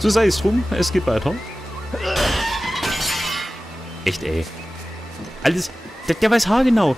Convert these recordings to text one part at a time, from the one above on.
So sei es drum, es geht weiter. Echt, ey. Alles, der, der weiß haargenau,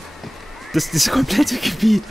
dass dieses komplette Gebiet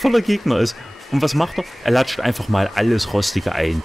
voller Gegner ist. Und was macht er? Er latscht einfach mal alles Rostige ein.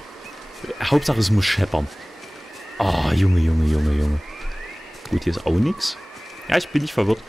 Hauptsache es muss scheppern. Oh, Junge, Junge, Junge, Junge. Gut, hier ist auch nichts. Ja, ich bin nicht verwirrt.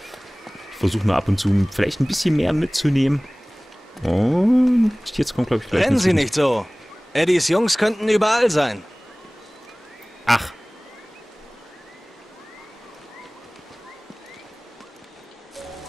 Ich versuche nur ab und zu vielleicht ein bisschen mehr mitzunehmen. Und jetzt kommt, glaube ich, gleich... Rennen Sie nicht so. Eddies Jungs könnten überall sein. Ach.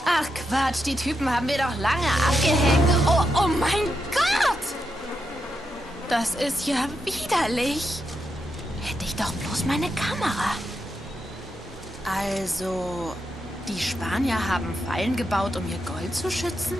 Ach Quatsch, die Typen haben wir doch lange abgehängt. Oh, oh mein Gott! Das ist ja widerlich. Hätte ich doch bloß meine Kamera. Also, die Spanier haben Fallen gebaut, um ihr Gold zu schützen?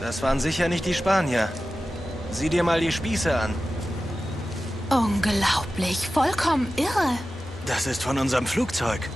Das waren sicher nicht die Spanier. Sieh dir mal die Spieße an. Unglaublich, vollkommen irre. Das ist von unserem Flugzeug.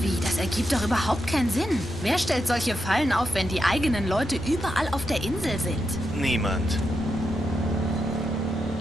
Wie, das ergibt doch überhaupt keinen Sinn. Wer stellt solche Fallen auf, wenn die eigenen Leute überall auf der Insel sind? Niemand.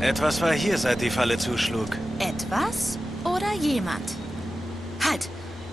Etwas war hier, seit die Falle zuschlug. Etwas oder jemand? Halt!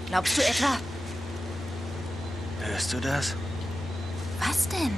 Glaubst du etwa... Hörst du das? Was denn?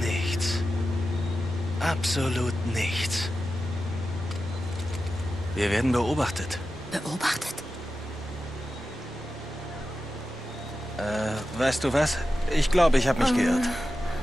Nichts. Absolut nichts. Wir werden beobachtet. Beobachtet? Äh, weißt du was? Ich glaube, ich habe mich geirrt.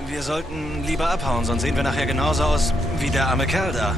Wir sollten lieber abhauen, sonst sehen wir nachher genauso aus wie der arme Kerl da.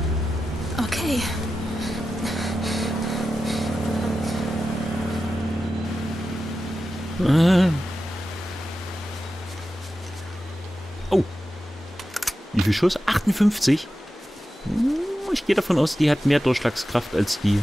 Okay. Äh. Oh. Wie viel Schuss? 58? Ich gehe davon aus, die hat mehr Durchschlagskraft als die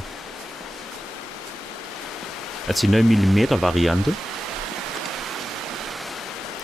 als die 9 mm Variante.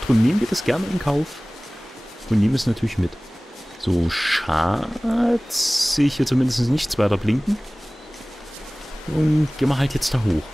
Drum nehmen wir das gerne in Kauf. Und nehmen es natürlich mit. So, Schatz. Sehe ich hier zumindest nichts weiter blinken. Und gehen wir halt jetzt da hoch.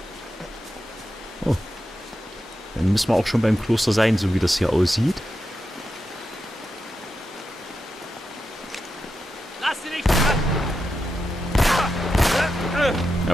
Oh. Dann müssen wir auch schon beim Kloster sein, so wie das hier aussieht.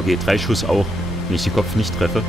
Okay, drei Schuss auch, wenn ich den Kopf nicht treffe.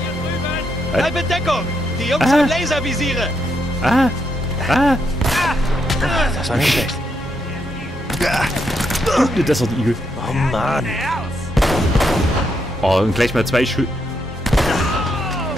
Hier drüben! Äh? Halb in Deckung! Die Jungs Ah. haben Laservisiere! Ah! Ah! Das war nicht schlecht. Eine Desert Eagle. Oh Mann. Oh, und gleich mal zwei Schü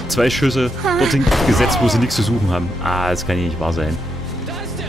Zwei Schüsse dorthin gesetzt, wo sie nichts zu suchen haben. Ah, das kann ja nicht wahr sein. Da ist der!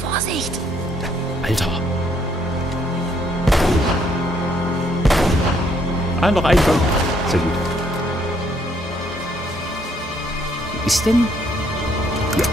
Vorsicht! Alter. Ah, noch ein Gang. Sehr gut. Ist denn? Ja.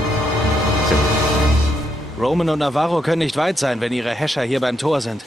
Sehr gut. Roman und Navarro können nicht weit sein, wenn ihre Häscher hier beim Tor sind.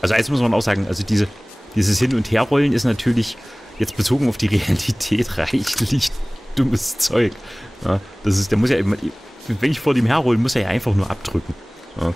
Also eins muss man auch sagen, also diese, dieses Hin- und Herrollen ist natürlich jetzt bezogen auf die Realität reichlich dummes Zeug. Ja, das ist, der muss ja eben, wenn ich vor dem herroll, muss er ja einfach nur abdrücken. Ja.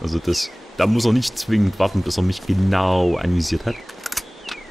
Also das, da muss er nicht zwingend warten, bis er mich genau anvisiert hat.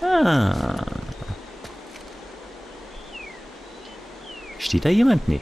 Ah. Steht da jemand? Nee.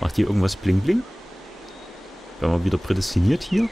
Macht hier irgendwas bling bling? Wären wir wieder prädestiniert hier.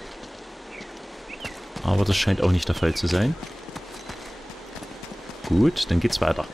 Aber das scheint auch nicht der Fall zu sein. Gut, dann geht's weiter.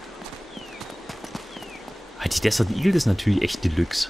Ah, die Desert Eagle ist natürlich echt Deluxe.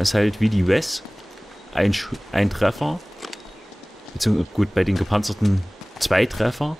Das ist halt wie die Wes. Ein, ein Treffer. Beziehungsweise, gut, bei den gepanzerten zwei Treffer.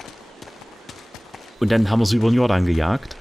Und dann haben wir sie über den Jordan gejagt.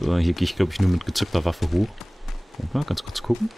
So, hier gehe ich, glaube ich, nur mit gezückter Waffe hoch. Mal ganz kurz gucken.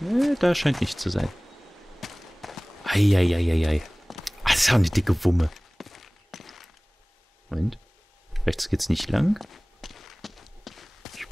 Ne, da scheint nichts zu sein. Eieieiei. Ah, das ist auch eine dicke Wumme. Moment. Rechts geht's nicht lang.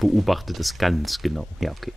Ich beobachte das ganz genau. Ja, okay.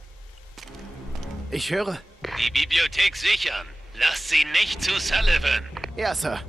Ich höre. Die Bibliothek sichern. Lasst sie nicht zu Sullivan. Ja, Sir.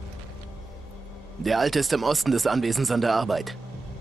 Der Alte ist im Osten des Anwesens an der Arbeit.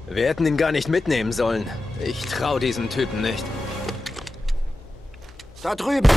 Wir hätten ihn gar nicht mitnehmen sollen. Ich trau diesen Typen nicht. Da drüben!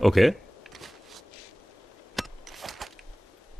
Okay.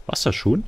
Das schon?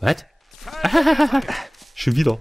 Was? Schon wieder.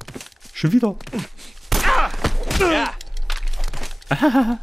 Schon wieder. Ja!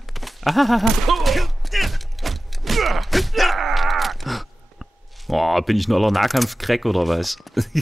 Oh, bin ich ein aller Nahkampf-Crack oder was?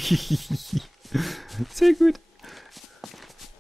Sehr gut.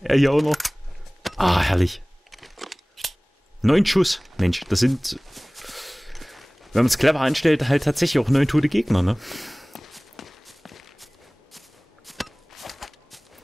Er hier auch noch. Ah, herrlich. Neun Schuss. Mensch, das sind, wenn man es clever anstellt, halt tatsächlich auch neun tote Gegner, ne?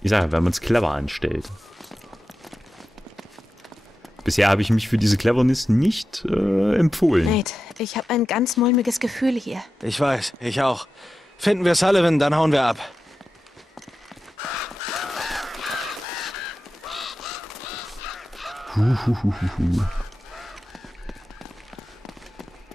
Ich sage, wenn man es clever anstellt. Bisher habe ich mich für diese Cleverness nicht äh, empfohlen. Nate, ich habe ein ganz mulmiges Gefühl hier. Ich weiß, ich auch. Finden wir Sullivan, dann hauen wir ab.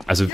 Also,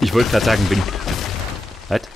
ich wollte gerade sagen, wenn, was?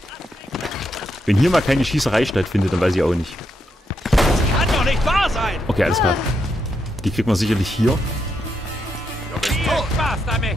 Wenn hier mal keine Schießerei stattfindet, dann weiß ich auch nicht. Kann doch nicht wahr sein! Okay, alles klar. Die kriegt man sicherlich hier. Viel Spaß damit!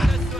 Alles zu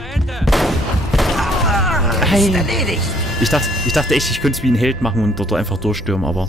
Ende! Ich dachte, ich dachte echt, ich könnte es wie ein Held machen und dort einfach durchstürmen, aber...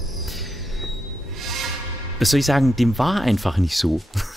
Was soll ich sagen, dem war einfach nicht so.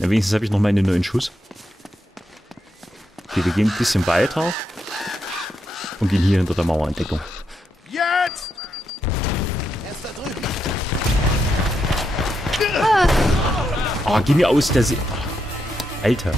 Na, wenigstens habe ich noch meine neuen Schuss. Okay, wir gehen ein bisschen weiter. Und gehen hier hinter der Mauer in Deckung. Jetzt! Oh, geh mir aus der See. Alter.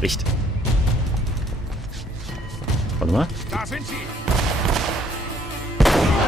Echt. Warte mal. Da sind sie!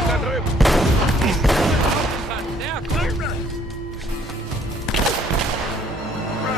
Da drüben!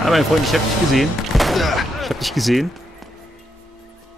Ah, mein Freund, ich hab dich gesehen. Ich hab dich gesehen.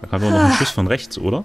Da kam doch noch ein Schuss von rechts, oder?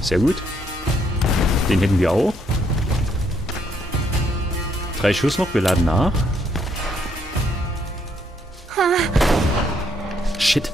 Sehr gut. Den hätten wir auch. Drei Schuss noch, wir laden nach. Shit.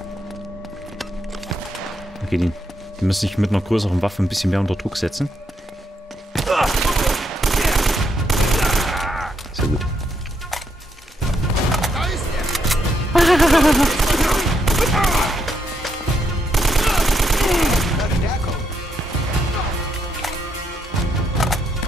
Okay, den, den müsste ich mit einer größeren Waffe ein bisschen mehr unter Druck setzen.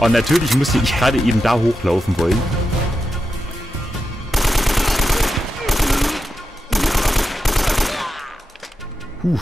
Und natürlich musste ich gerade eben da hochlaufen wollen. Puh.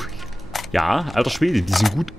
Ja, alter Schwede, die sind gut.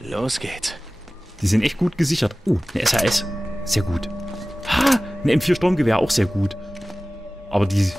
Los geht's. Die sind echt gut gesichert. Oh, eine SAS. Sehr gut. Ha, ein M4 Sturmgewehr, auch sehr gut. Aber die...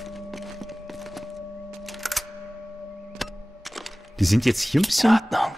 Die sind jetzt hier ein bisschen... Ordnung.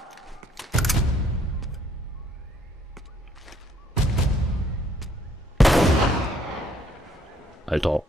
Alter.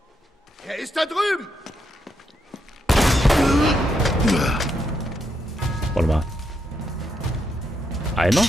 Er ist da drüben! Warte mal. Einer?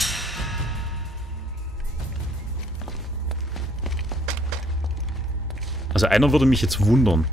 Also einer würde mich jetzt wundern.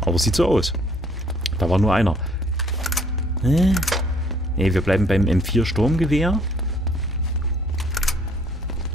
Aber sieht so aus. Da war nur einer. Ne, wir bleiben beim M4 Sturmgewehr.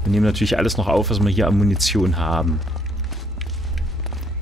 Wir nehmen natürlich alles noch auf, was wir hier an Munition haben.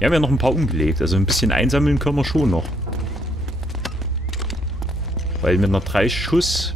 Wir haben ja noch ein paar umgelegt. Also ein bisschen einsammeln können wir schon noch. Weil mit einer 3 Schuss,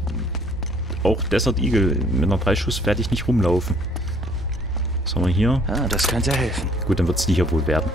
auch Desert Eagle, mit einer 3 Schuss werde ich nicht rumlaufen. Was haben wir hier? Ah, das könnte helfen. Gut, dann wird es die hier wohl werden.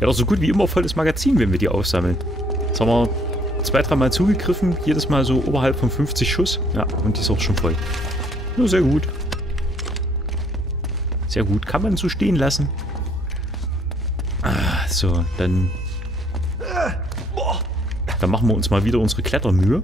Ja, doch so gut wie immer volles Magazin, wenn wir die aufsammeln. Jetzt haben wir zwei, dreimal zugegriffen, jedes Mal so oberhalb von 50 Schuss. Ja, und die ist auch schon voll. Ja, sehr gut. Sehr gut, kann man so stehen lassen. So, dann... Dann machen wir uns mal wieder unsere Klettermühe.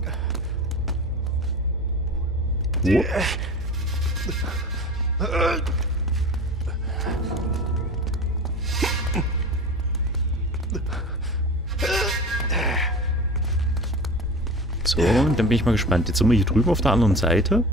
So, und dann bin ich mal gespannt. Jetzt sind wir hier drüben auf der anderen Seite.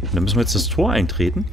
Und dann müssen wir jetzt das Tor eintreten.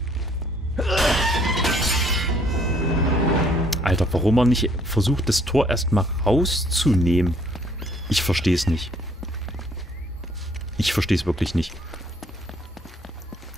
Alter, warum man nicht versucht, das Tor erstmal rauszunehmen? Ich verstehe es nicht. Ich verstehe es wirklich nicht.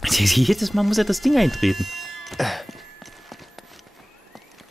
Jedes Mal muss er das Ding eintreten.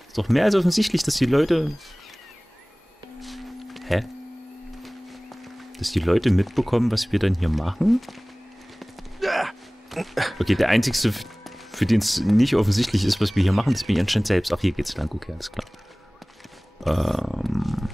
Ist doch mehr als offensichtlich, dass die Leute... Hä? Dass die Leute mitbekommen, was wir dann hier machen? Okay, der einzigste, für den es nicht offensichtlich ist, was wir hier machen, das bin ich anscheinend selbst. Ach, hier geht's lang. Okay, alles klar. Ähm...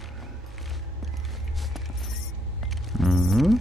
Mhm.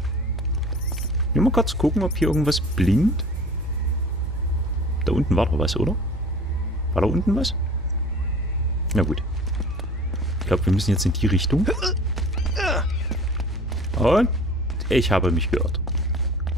Will mal kurz gucken, ob hier irgendwas blinkt. Da unten war doch was, oder? War da unten was? Na gut. Ich glaube, wir müssen jetzt in die Richtung. Und ich habe mich geirrt.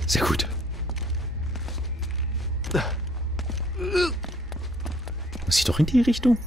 Sehr gut. Muss ich doch in die Richtung?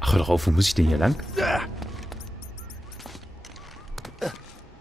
Ach, hör doch auf, wo muss ich denn hier lang?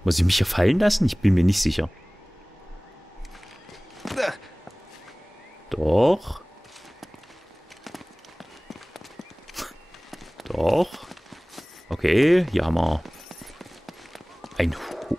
Muss ich mich hier fallen lassen? Ich bin mir nicht sicher. Doch. Doch. Okay, hier haben wir ein Hu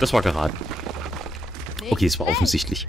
Das war geraten. Okay, es war offensichtlich.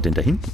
Wir denn da hinten?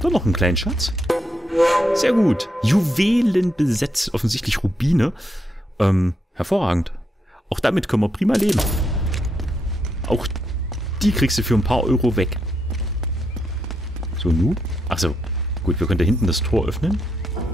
Da noch einen kleinen Schatz. Sehr gut. Juwelen besetzt. Offensichtlich Rubine. Ähm, hervorragend. Auch damit können wir prima leben. Auch die kriegst du für ein paar Euro weg. So, nu? Achso. Gut, wir können da hinten das Tor öffnen.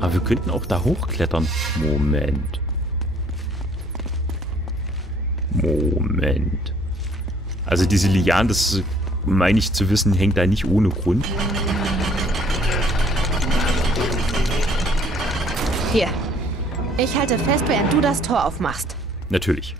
Aber wir könnten auch da hochklettern. Moment. Moment. Also diese Lianen, das meine ich zu wissen, hängt da nicht ohne Grund. Hier. Ich halte fest, während du das Tor aufmachst. Natürlich.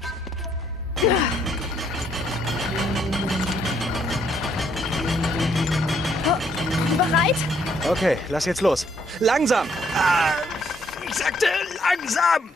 Bereit? Okay, lass jetzt los. Langsam! Ah, ich sagte langsam!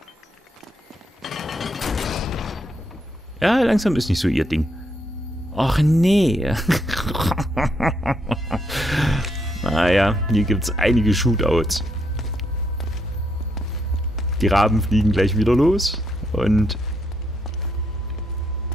Ja, langsam ist nicht so ihr Ding. Och nee. naja, hier gibt's einige Shootouts. Die Raben fliegen gleich wieder los und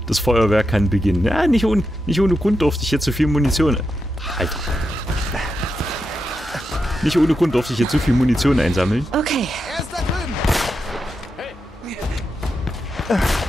das Feuerwerk kann beginnen. Ja, nicht, ohne, nicht ohne Grund durfte ich jetzt so viel Munition... Alter. Nicht ohne Grund durfte ich jetzt so viel Munition einsammeln. Okay. Er ist da drüben!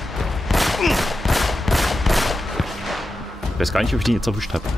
Ich weiß gar nicht, ob ich den jetzt erwischt habe.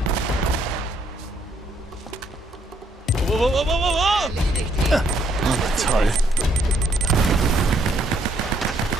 Toll.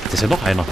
Das ist ja noch einer.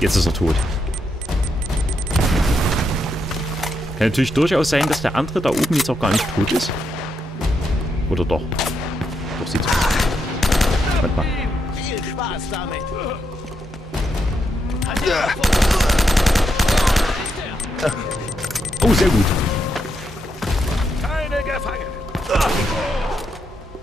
Jetzt ist er tot. Kann natürlich durchaus sein, dass der andere da oben jetzt auch gar nicht tot ist. Oder doch? Doch, sieht so aus. Warte mal. Viel Spaß damit! Oh, sehr gut. Keine!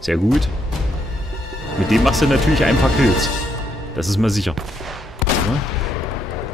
Sehr gut. Mit dem machst du natürlich ein paar Kills. Das ist mal sicher.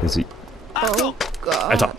Ja. Oh. Alter.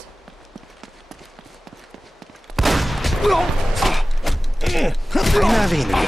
Einer weniger.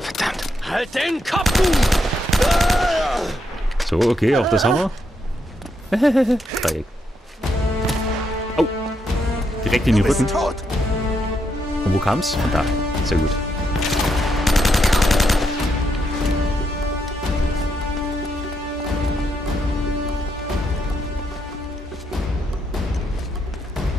Verdammt. Halt den Kopf, du! So, okay, auch das haben wir. Dreieck. Au. Direkt in die Rücken. tot! Und wo kam's? Von da. Sehr gut.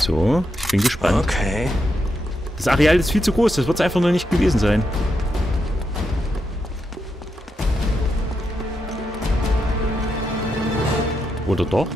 So, ich bin gespannt. Okay. Das Areal ist viel zu groß, das wird es einfach noch nicht gewesen sein. Oder doch?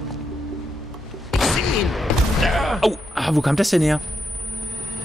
Oh, ah, wo kam das denn her?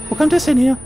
Wo kam das denn her?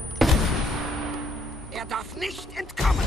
Er darf nicht entkommen!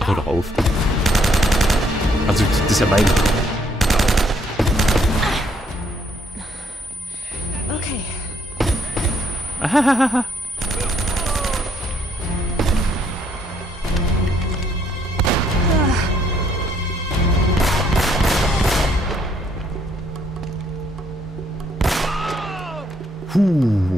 Ach, hör doch auf. Also, das ist ja mein... Okay. Huh.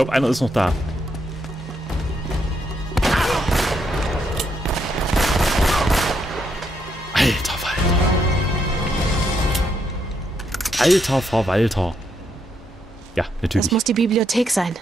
glaube, einer ist noch da. Alter Walter. Alter Verwalter. Ja, natürlich. Das muss die Bibliothek sein.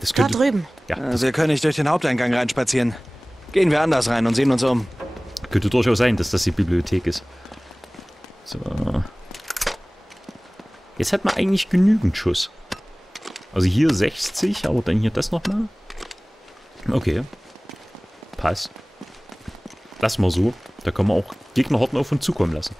Das könnte, da drüben. Ja. Also wir können nicht durch den Haupteingang reinspazieren. Gehen wir anders rein und sehen uns um. Könnte durchaus sein, dass das die Bibliothek ist. So. Jetzt hat man eigentlich genügend Schuss. Also hier 60, aber dann hier das nochmal. Okay. Passt. Lassen wir so. Da kann man auch Gegnerhorten auf uns zukommen lassen.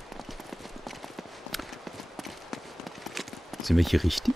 Sind wir hier richtig?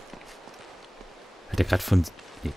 Hat er gerade von... Nee.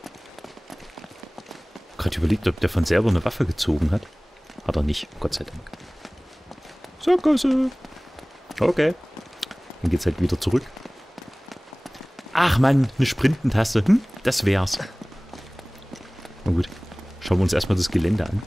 Gerade überlegt, ob der von selber eine Waffe gezogen hat. Hat er nicht, Gott sei Dank. Sackgasse. Okay. Dann geht's halt wieder zurück. Ach man, eine Sprintentaste. Hm, das wär's. Na gut. Schauen wir uns erstmal das Gelände an.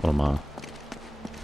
Warte mal.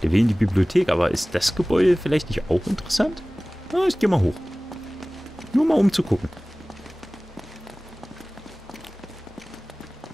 Wir wählen die Bibliothek, aber ist das Gebäude vielleicht nicht auch interessant? Na, ich geh mal hoch. Nur mal um zu gucken.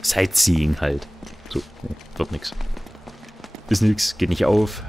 Sightseeing halt. So, nee, wird nix. Ist nix, geht nicht auf.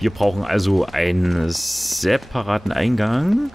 Wir brauchen also einen separaten Eingang.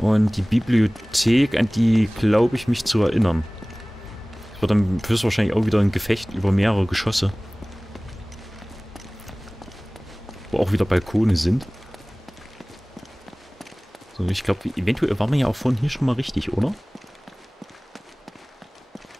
Und die Bibliothek, an die glaube ich mich zu erinnern. Es wird dann höchstwahrscheinlich auch wieder ein Gefecht über mehrere Geschosse. Wo auch wieder Balkone sind. So, ich glaube, eventuell waren wir ja auch vorhin hier schon mal richtig, oder?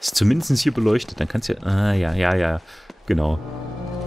Ist zumindest hier beleuchtet. Dann kannst du ja... Ah, ja, ja, ja. Genau.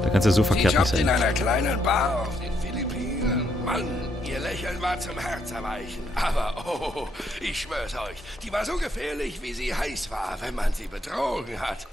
Da kannst du ja so verkehrt Ich nicht nicht in sein. einer kleinen Bar auf den Philippinen. Mann, ihr Lächeln war zum Herzerweichen. Aber, oh, ich schwör's euch, die war so gefährlich, wie sie heiß war, wenn man sie betrogen hat.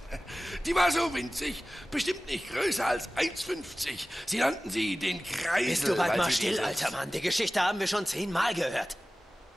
Die war so winzig, bestimmt nicht größer als 1,50. Sie nannten sie den Kreisel. Bist du bald mal sie still, dieses- alter Mann? Die Geschichte haben wir schon zehnmal gehört.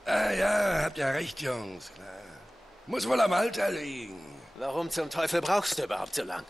Ah ja, habt ja recht, Jungs. Muss wohl am Alter liegen. Warum zum Teufel brauchst du überhaupt so lang?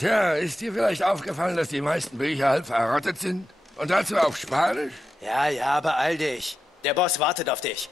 Tja, ist dir vielleicht aufgefallen, dass die meisten Bücher halb verrottet sind? Und dazu auf Spanisch? Ja, ja, beeil dich. Der Boss wartet auf dich.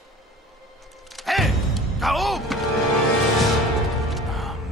Hey, da oben!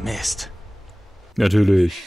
Mist. Natürlich.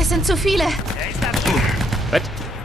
Es sind zu viele. Was?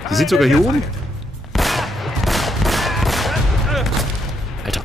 Die sind sogar hier oben? Alter.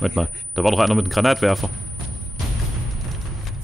Warte mal, da war doch einer mit einem Granatwerfer.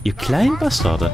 Ihr kleinen Bastarde.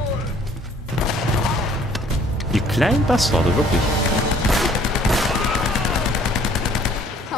Ihr kleinen Bastarde, wirklich.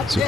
Sich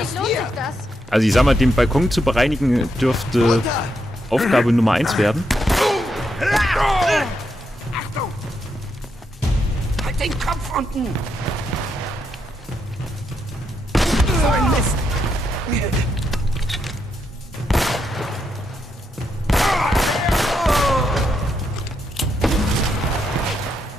das. Also ich sag mal, den Balkon zu bereinigen dürfte Aufgabe Nummer 1 werden. Achtung! Halt den Kopf unten!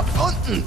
Kopf unten!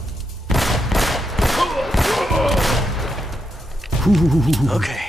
Okay.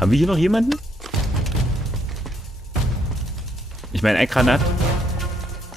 Haben wir hier noch jemanden? Ich meine, ein Granat...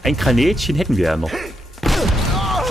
Ein Granätchen hätten wir ja noch.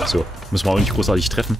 So, müssen wir auch nicht großartig treffen.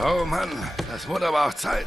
Oh Mann, das wurde aber auch Zeit.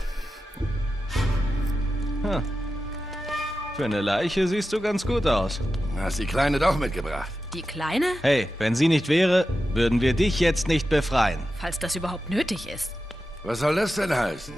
Für eine Leiche siehst du ganz gut aus. Hast die Kleine doch mitgebracht. Die Kleine? Hey, wenn sie nicht wäre, würden wir dich jetzt nicht befreien. Falls das überhaupt nötig ist. Was soll das denn heißen?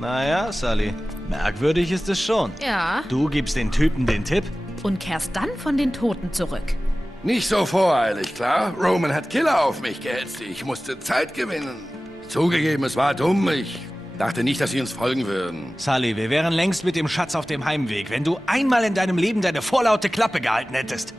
Naja, Sully, merkwürdig ist es schon. Ja. Du gibst den Typen den Tipp? Und kehrst dann von den Toten zurück. Nicht so voreilig, klar? Roman hat Killer auf mich gehetzt. Ich musste Zeit gewinnen. Zugegeben, es war dumm. Ich dachte nicht, dass sie uns folgen würden. Sully, wir wären längst mit dem Schatz auf dem Heimweg, wenn du einmal in deinem Leben deine vorlaute Klappe gehalten hättest.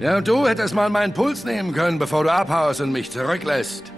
Ja, und du hättest mal meinen Puls nehmen können, bevor du abhaust und mich zurücklässt.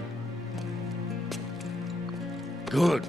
Gut,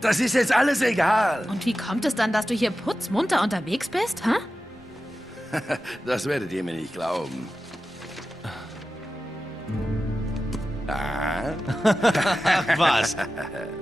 das ist jetzt alles egal. Und wie kommt es dann, dass du hier putzmunter unterwegs bist, hä? Das werdet ihr mir nicht glauben. Ah, Was?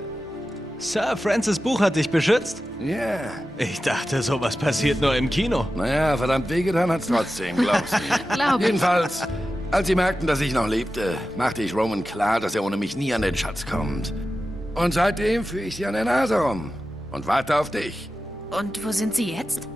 Sir Francis Buch hat dich beschützt? ja. Ich dachte, sowas passiert nur im Kino. Naja, verdammt wehgetan hat's trotzdem, glaubst du. Glaub ich. Jedenfalls, als sie merkten, dass ich noch lebte, machte ich Roman klar, dass er ohne mich nie an den Schatz kommt. Und seitdem führe ich sie an der Nase rum und warte auf dich. Und wo sind sie jetzt?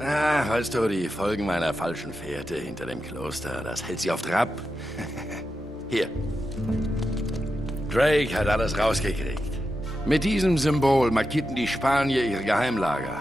Ah, weißt du, die Folgen meiner falschen Fährte hinter dem Kloster, das hält sie auf Trab. Hier. Drake hat alles rausgekriegt. Mit diesem Symbol markierten die Spanier ihre Geheimlager.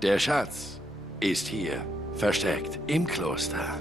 Der Schatz ist hier, versteckt, im Kloster.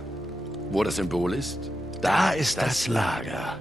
Wo das Symbol ist, da ist das Lager.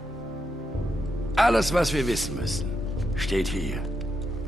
Alles, was wir wissen müssen, steht hier.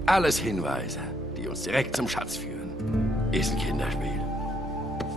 Alles Hinweise, die uns direkt zum Schatz führen. Ist ein Kinderspiel.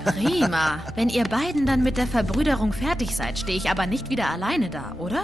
Prima. Wenn ihr beiden dann mit der Verbrüderung fertig seid, stehe ich aber nicht wieder alleine da, oder?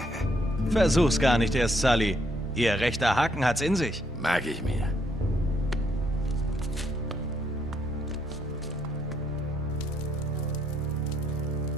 Versuch's gar nicht erst, Sully. Ihr rechter Haken hat's in sich. Mag ich mir.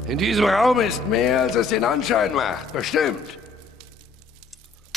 In diesem Raum ist mehr, als es den Anschein macht. Bestimmt.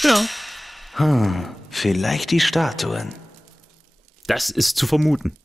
Ja. Vielleicht die Statuen. Das ist zu vermuten.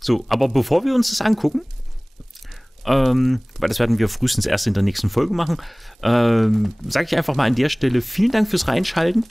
So, aber bevor wir uns das angucken, ähm, weil das werden wir frühestens erst in der nächsten Folge machen, ähm, sage ich einfach mal an der Stelle vielen Dank fürs Reinschalten.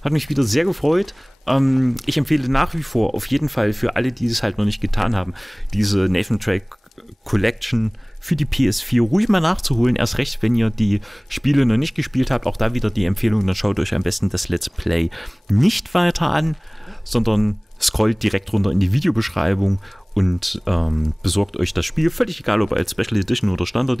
Hat mich wieder sehr gefreut. Ähm, ich empfehle nach wie vor auf jeden Fall für alle, die es halt noch nicht getan haben, diese Nathan Drake Collection für die PS4 ruhig mal nachzuholen. Erst recht, wenn ihr die Spiele noch nicht gespielt habt. Auch da wieder die Empfehlung, dann schaut euch am besten das Let's Play nicht weiter an, sondern scrollt direkt runter in die Videobeschreibung und ähm, besorgt euch das Spiel. Völlig egal, ob als Special Edition oder Standard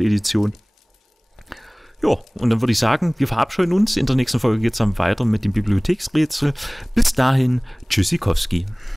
Edition. Ja, und dann würde ich sagen, wir verabscheuen uns. In der nächsten Folge geht es dann weiter mit dem Bibliotheksrätsel. Bis dahin, Tschüssikowski.